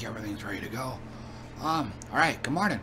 think everything's ready to go. Um, alright, good morning.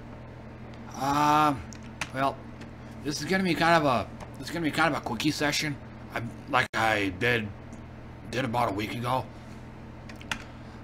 Um, well, this is gonna be kind of a, this is gonna be kind of a quickie session. I, like I did, did about a week ago.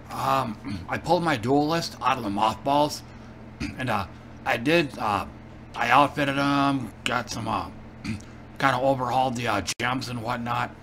Um, I pulled my duelist out of the mothballs, and, uh, I did, uh, I outfitted them, got some, uh, kind of overhauled the, uh, gems and whatnot,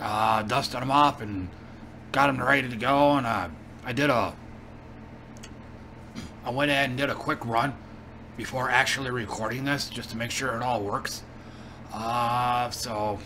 uh, dusted them off, and got them ready to go, and, uh, I did a, I went ahead and did a quick run before actually recording this, just to make sure it all works. Uh, so,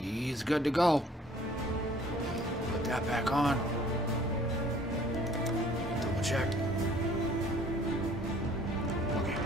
he's good to go. Put that back on. Double check. Okay.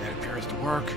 That appears to work.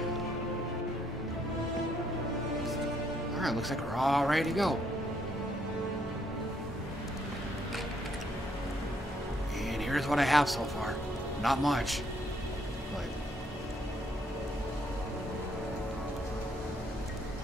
Alright, looks like we're all ready to go. Here's what I have so far. Not much, but...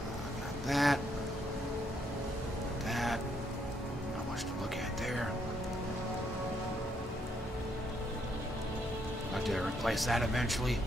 Uh, got that. That. Not much to look at there. I'll have to replace that eventually.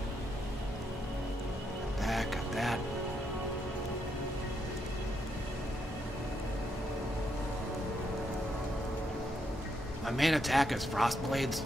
Main attack is Frost Blades.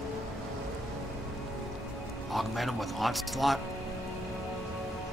Augment them with Onslaught.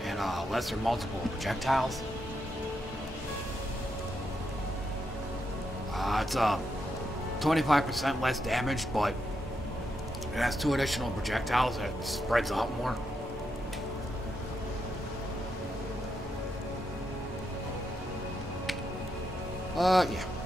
And uh, lesser multiple projectiles. Uh, it's uh, 25% less damage, but it has two additional projectiles it spreads out more. Uh, yeah.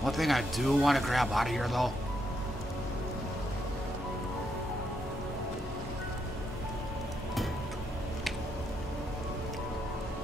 One thing I do want to grab out of here, though.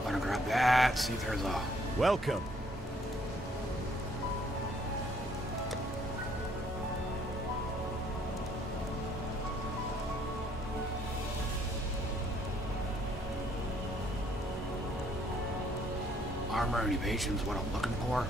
Want to grab that, see if there's a... Welcome. Armor and evasion is what I'm looking for.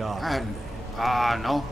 Alright. Uh, no.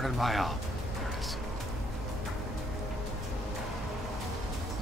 Where did my, uh, there it is.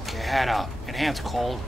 Okay, I had, uh, enhanced cold.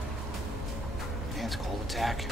Enhanced cold attack.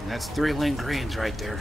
And that's three link greens right there.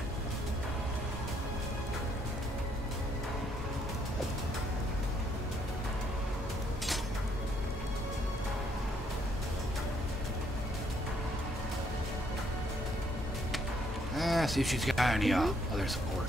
See if she's got any uh, other support.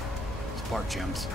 Support gems.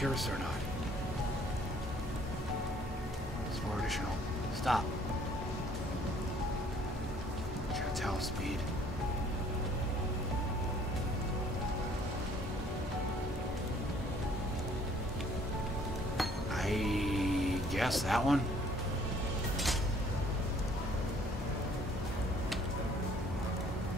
If he's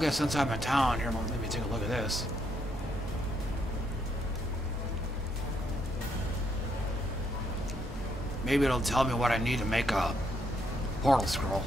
Guess since I'm in town here, let me take a look at this. Maybe it'll tell me what I need to make a portal scroll.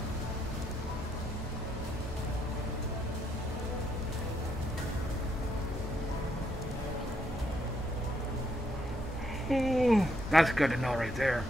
Hmm, that's good to know right there.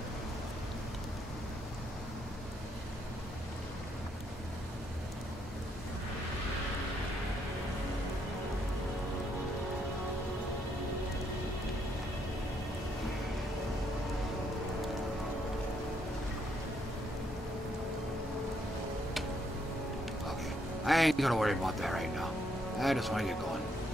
Ain't gonna worry about that right now. I just want to get going.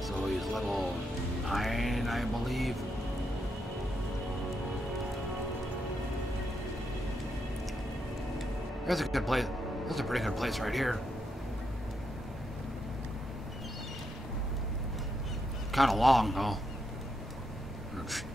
So he's level 9, I believe. That's a good place. That's a pretty good place right here. Kind of long, though.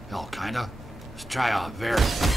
Hell, kinda. Let's try a very...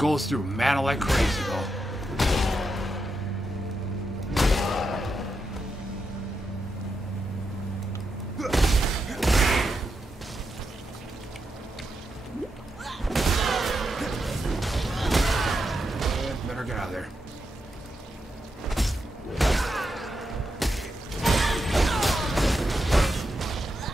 goes through mana like crazy,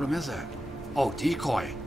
though. totem is that? Oh, decoy.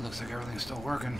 Looks like everything's still working.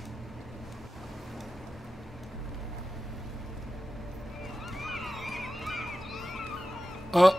Uh.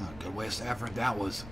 Oh, good waste of effort that was.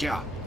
Yeah.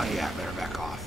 Uh, yeah, better back off.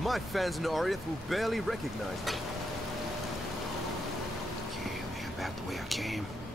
My fans in Oriath will barely recognize me. Okay, let me head back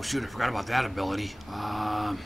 oh shoot, I forgot about that ability. Um,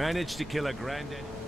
managed to kill a grand enemy.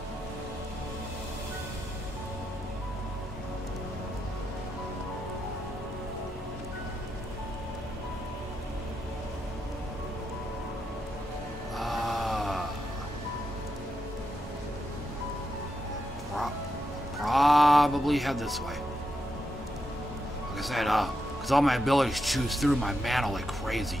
Because all my abilities chews through my mana like crazy.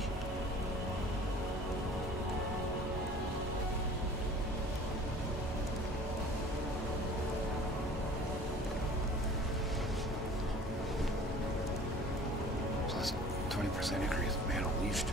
Plus 20% increase in mana unleashed.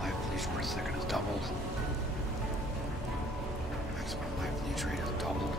Life leech per second is doubled. Leech rate is doubled.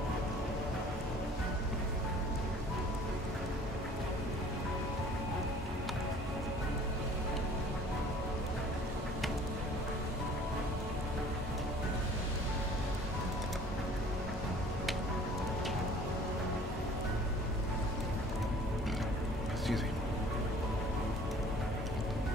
Excuse me.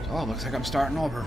So, looks like I'm starting over.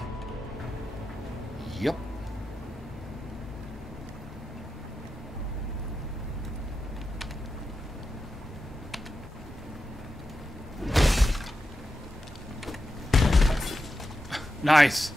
Nice.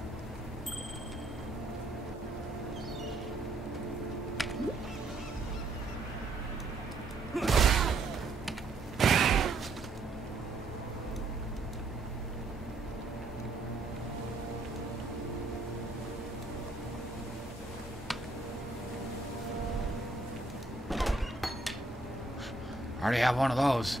I already have one of those.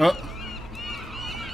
Oh.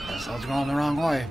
Guess I was going the wrong way.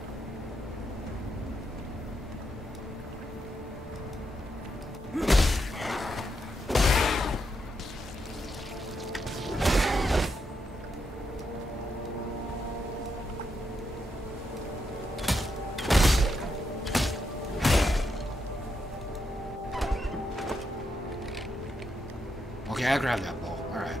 I grabbed that bow. Alright.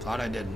Thought I didn't.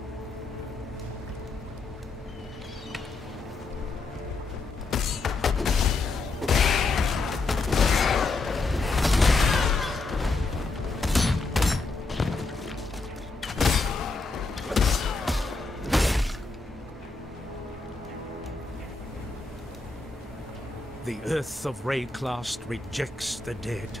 The earth of Wraeclast rejects the dead.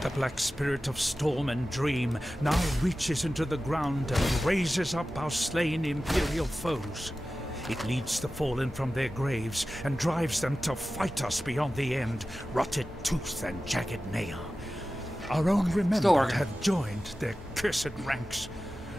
The black spirit of storm and dream now reaches into the ground and raises up our slain Imperial foes. It leads the fallen from their graves and drives them to fight us beyond the end, rotted tooth and jagged nail. Our own remembered have joined their cursed ranks.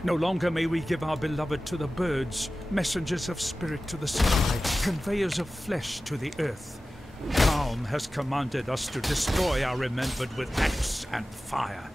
No longer may we give our beloved to the birds, messengers of spirit to the sky, conveyors of flesh to the earth. Kaom has commanded us to destroy our remembered with axe and fire.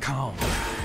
Kaom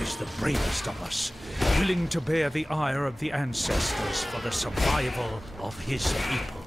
is the bravest of us, willing to bear the ire of the ancestors for the survival of his people.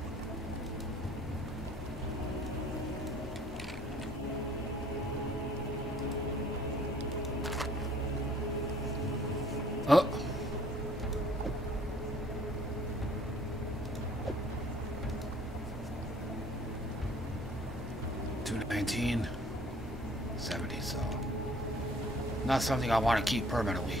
Not something I want to keep permanently.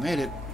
Made it.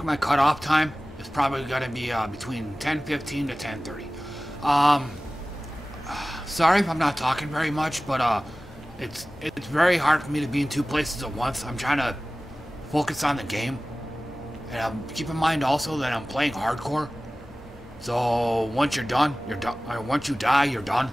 Think my cutoff time is probably going to be uh, between 10:15 to 10:30. Um, sorry if I'm not talking very much, but uh, it's it's very hard for me to be in two places at once. I'm trying to focus on the game, and um, keep in mind also that I'm playing hardcore. So once you're done, you're done. Or once you die, you're done.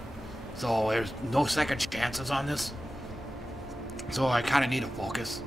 So there's no second chances on this. So I kind of need to focus.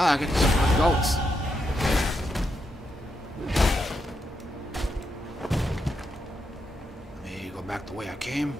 Now I get see goats. Let me go back the way I came.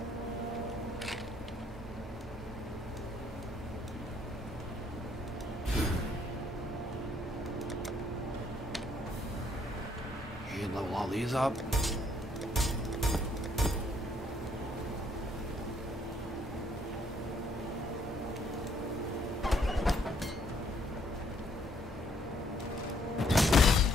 Okay, level all these up.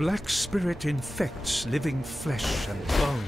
Black Spirit infects living flesh and bone.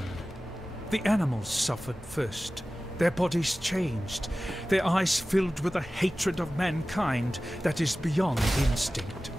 The animals suffered first. Their bodies changed, their eyes filled with a hatred of mankind that is beyond instinct.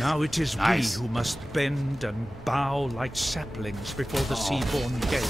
Now it is Nice. we who must bend and bow like saplings before the oh. sea-born gale.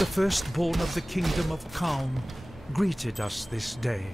The firstborn of the kingdom of Calm greeted us this day.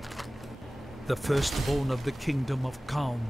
The firstborn of the kingdom of Calm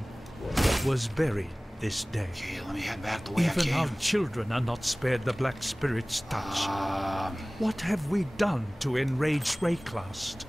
was buried this day. Okay, let me head back the way Even our children are not spared the Black Spirit's touch. Um... What have we done to enrage Wraeclast?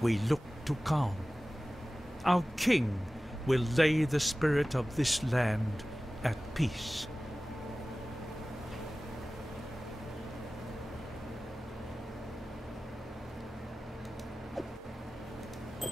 We look to Kaom. Our king will lay the spirit of this land at peace.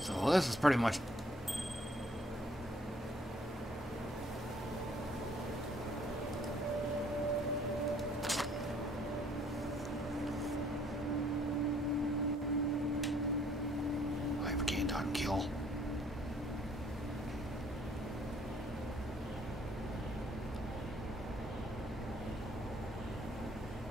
So this is pretty much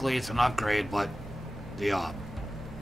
Technically, it's an upgrade, but the uh,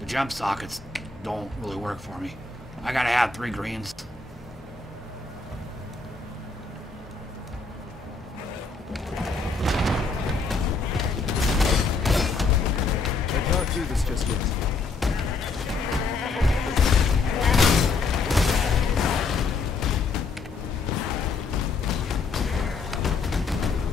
the gem sockets don't really work for me. I gotta have three greens.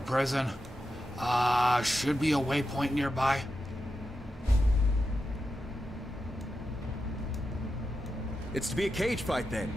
Prison. Uh, should be a waypoint nearby. It's to be a cage fight then.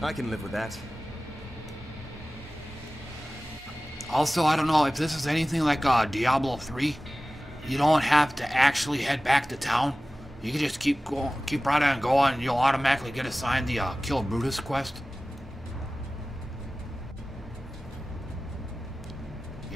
I can live with that. Also, I don't know if this is anything like uh, Diablo 3. You don't have to actually head back to town. You can just keep going, keep right on going, and you'll automatically get assigned the uh, Kill Brutus quest.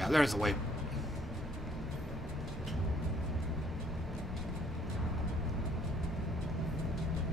Yeah, there's a way.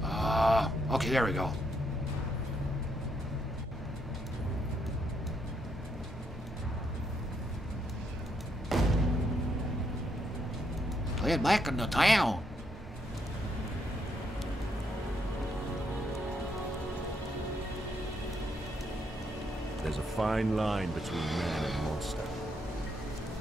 Uh, okay, there we go. Get back into town. There's a fine line between man and monster.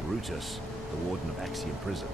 Brutus, the warden of Axiom Prison,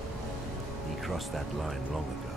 he crossed that line long ago.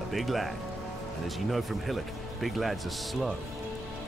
A big lad, and as you know from Hillock, big lads are slow.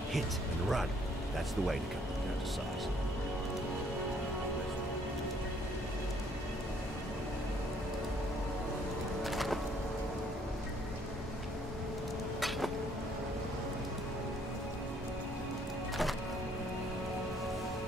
Hit and run, that's the way to cut them down to size.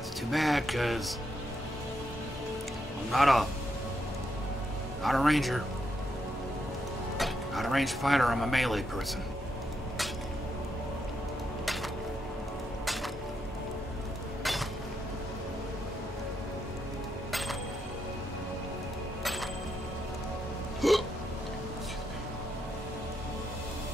It's too bad, cause I'm not a not a ranger. Not a ranged fighter, I'm a melee person.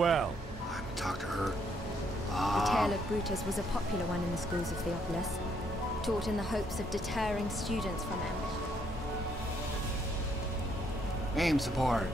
Farewell. I haven't talked to her. The ah. tale of Brutus was a popular one in the schools of Theopolis, taught in the hopes of deterring students from ambush. Aim support.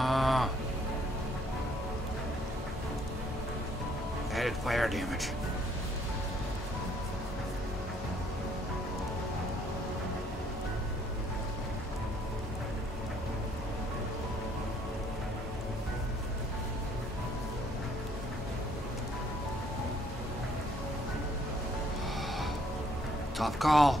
Call.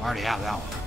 Already have that one.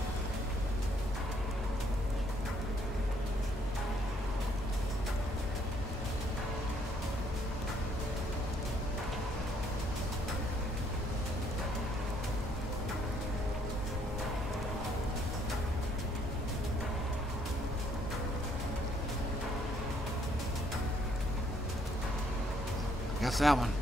That one.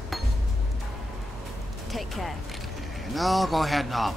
No, go ahead now.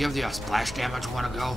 Give the splash damage one a go.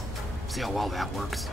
See how well that works.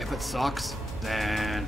If it sucks, then...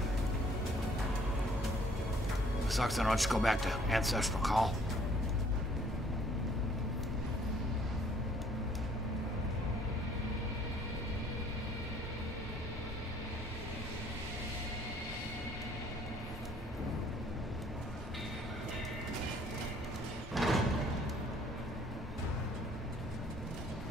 If it sucks, then I'll just go back to Ancestral Call.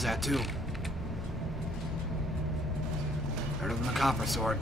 Use that too. Better than the copper sword.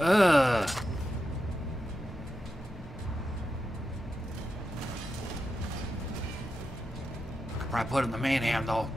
Ugh. I could probably put it in the main hand though.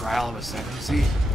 Trial of ascendancy. Uh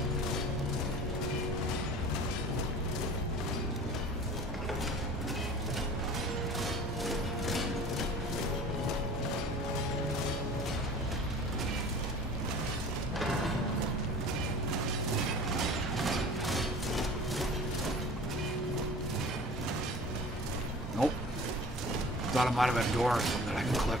door that I can click.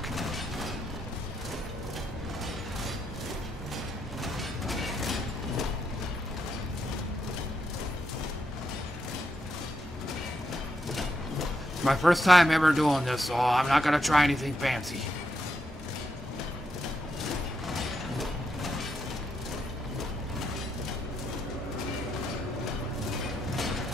My first time ever doing this, so I'm not gonna try anything fancy.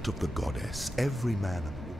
Court of the goddess, every man and woman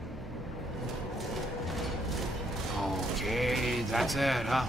Okay, that's it, huh?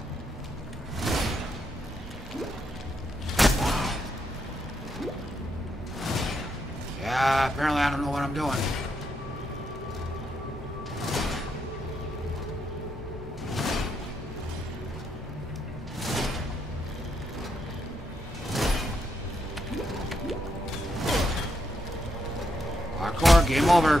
Over.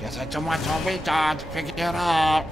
Guess I too much on to figure it out.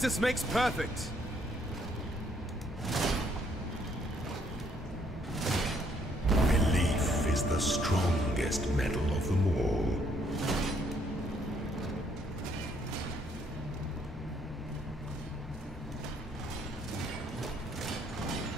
Practice makes perfect. Belief is the strongest metal of them all.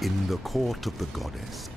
In the court of the goddess,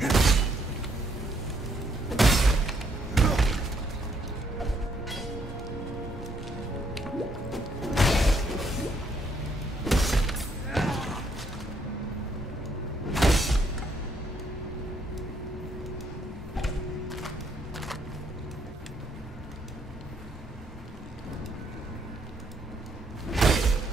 Yeah.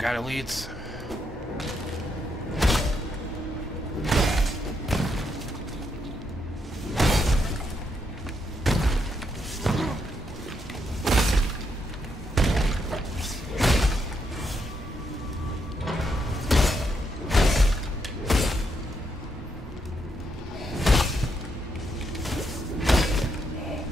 got elites.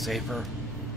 Safer.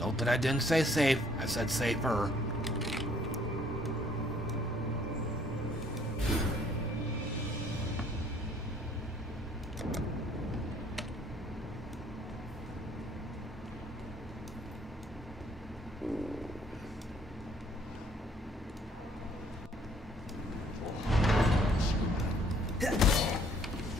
Note that I didn't say safe, I said safer.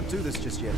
Can't do this just yet.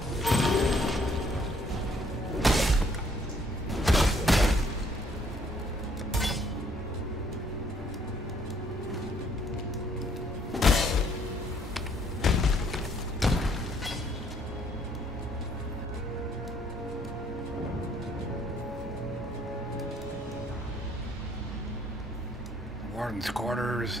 Warden's quarters.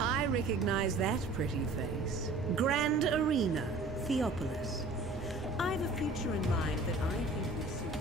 I recognize that pretty face. Grand Arena, Theopolis. I've a future in mind that I think will suit.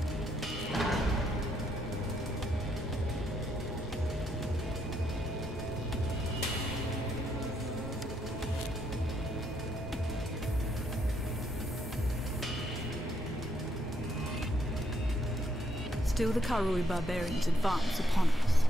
Still the Karui barbarians advance upon us.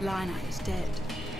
Lioneye is dead,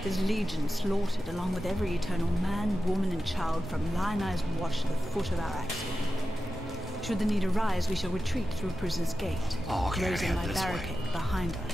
his legion slaughtered along with every eternal man, woman and child from Lioneye's watch to the foot of our axiom. Should the need arise, we shall retreat through prison's Gate, Oh, raising my this way. barricade behind us.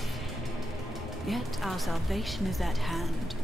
Yet our salvation is at hand.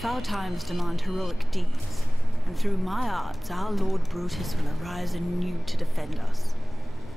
Foul times demand heroic deeds, and through my arts our Lord Brutus will arise anew to defend us.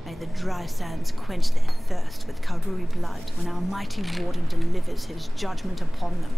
May the dry sands quench their thirst with Karui blood when our mighty warden delivers his judgment upon them.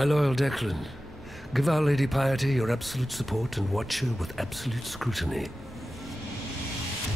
My loyal Declan, give Our Lady Piety your absolute support and watch her with absolute scrutiny.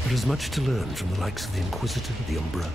There is much to learn from the likes of the Inquisitor, the Umbra,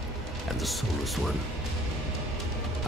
and the Soulless One.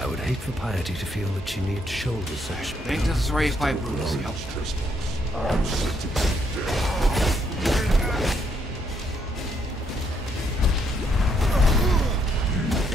I would hate for Piety to feel that she needs shoulder such think this you fight Brutus.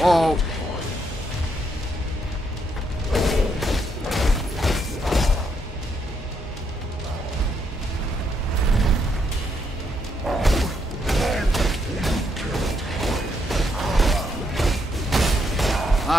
Whoa!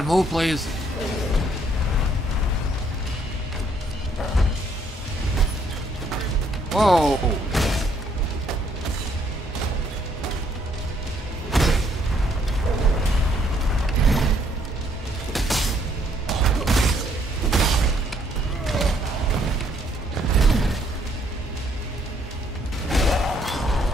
On, move, please. Whoa.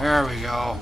There we go.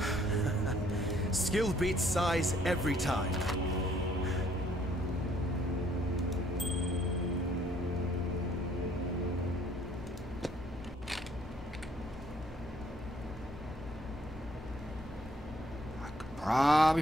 Skill beats size every time.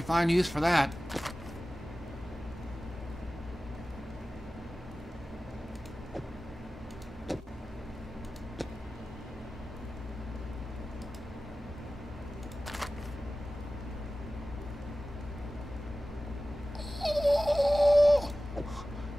Find use for that.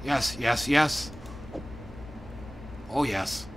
Yes, yes, yes. Oh, yes.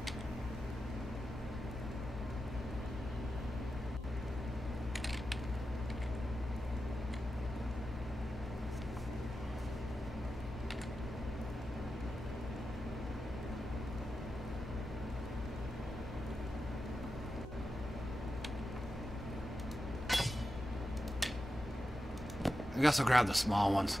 Guess I'll grab the small ones.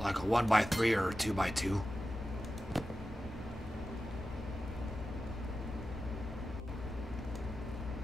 Like a 1 by 3 or a 2 by 2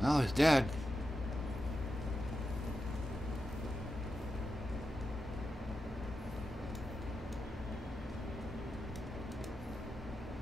Oh, he's dead.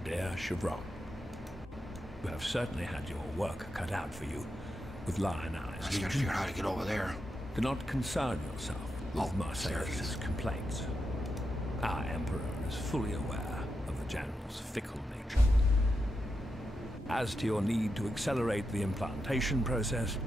Dear Shavronne, you have certainly had your work cut out for you with Lioneye's. just gotta figure out how to get over there. Do not concern yourself with Oh, there he Marceus' is. complaints. Our Emperor is fully aware of the general's fickle nature. As to your need to accelerate the implantation process,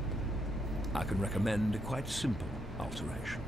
I can recommend a quite simple alteration.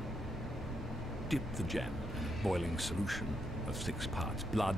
Dip the gem in a boiling solution of six parts blood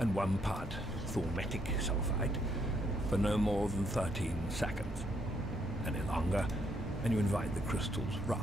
and one part thaumetic sulfite for no more than 13 seconds. Any longer, and you invite the crystal's wrath.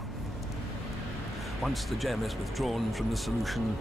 Once the gem is withdrawn from the solution,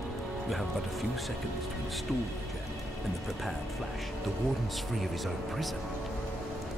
you have but a few seconds to install the gem in the prepared flash. The warden's free of his own prison.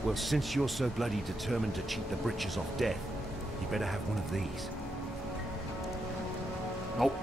Well, since you're so bloody determined to cheat the britches off death, you better have one of these. Nope.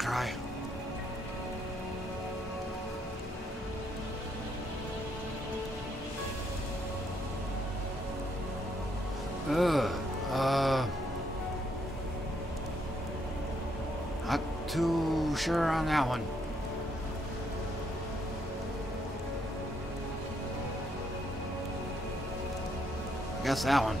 That one.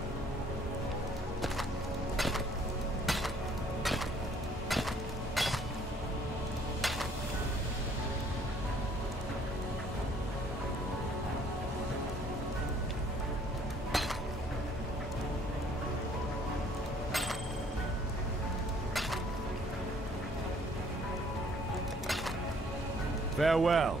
Farewell.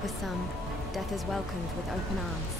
For some, death is welcomed with open arms.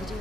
Did you?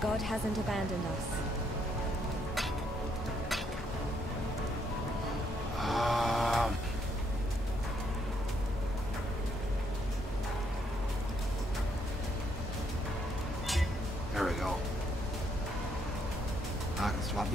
God hasn't abandoned us.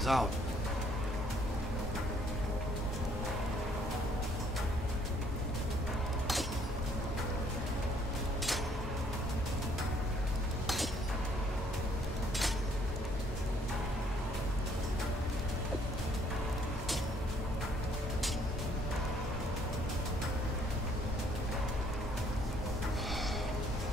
These out.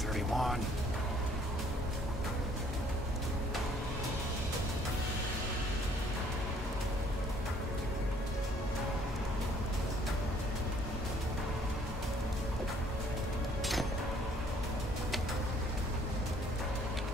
Thirty-one.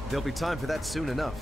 There'll be time for that soon enough.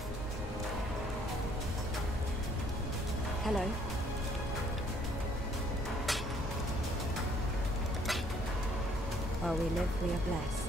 Hello. While we live, we are blessed.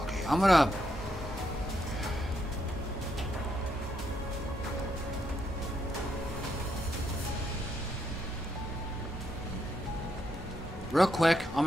Okay, I'm gonna.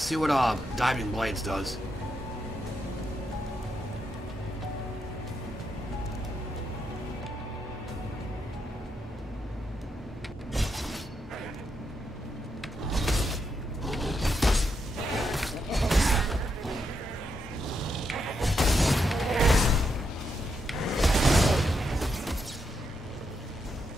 See what uh diving blades does.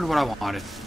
I learned what I wanted.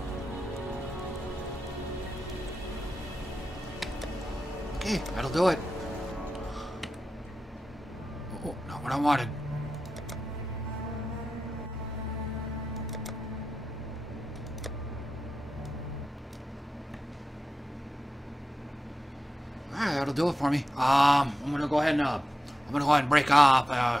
Do it for me. Um, I'm gonna go ahead and, uh, I'm gonna go ahead and break off. Uh,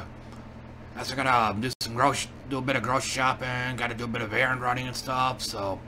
that's gonna uh, do some grocery, do a bit of grocery shopping, gotta do a bit of errand running and stuff, so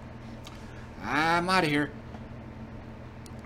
I'm out of here.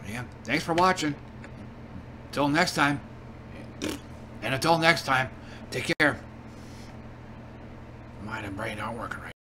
Yeah, thanks for watching. Till next time. And until next time, take care. Mind and brain aren't working right.